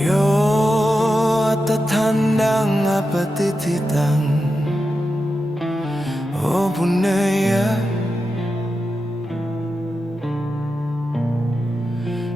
โยตทันดังอปติทิตังโอปุเนย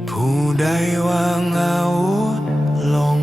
ผู้ใดวางอาวุธลง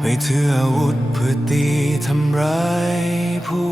ไม่ถืออาวุธเพื่อตีทำร้ายผู้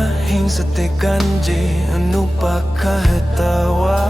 นะหิงสติกันจีอนุปักขหตาวา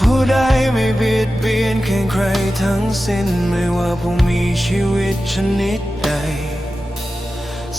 ผู้ใดไม่เบียดเบียนเคียงใครทั้งสิ้นไม่ว่าผู้มีชีวิตชนิดใด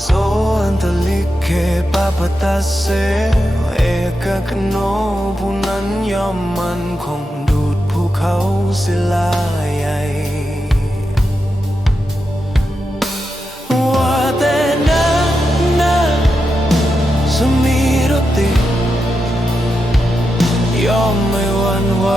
โสอันตลิกเคปาปตัสเสเอกคโนผู้นั้นยอมมันคงดูดภูเขาศิลาใหญ่ว่า ติยอมไม่หวั่นไหว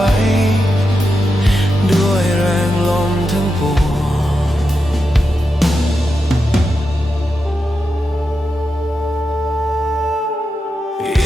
ด้วยแรงลมทั้งปวง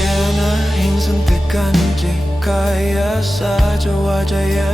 Yana hin sampai kanji kaya saja wajahnya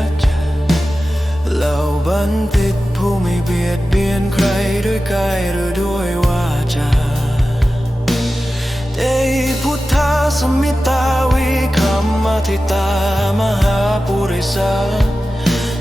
เหล่าบัณฑิตผู้ไม่เบียดเบียนใครด้วยกายหรือด้วยวาจา สมิตาวิคัมมาทิตามหาปุริสา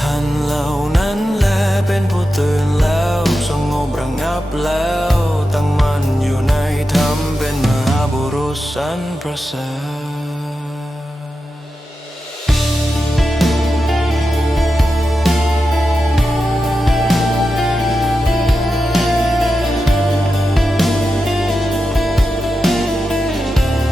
ท่านเหล่านั้นแลเป็นผู้ตื่นแล้วสงบระงับแล้วตั้งมั่นอยู่ในธรรมเป็นมหาบุรุษสันประเสริฐ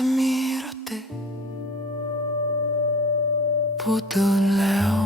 สมีรติผู้ตื่นแล้ว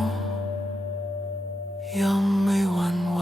ย่อมไม่หวั่นไหว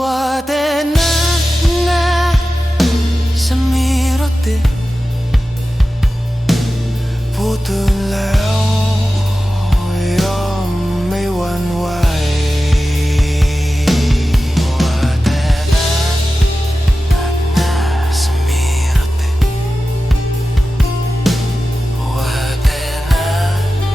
ว่าแต่นะนะสมีรติ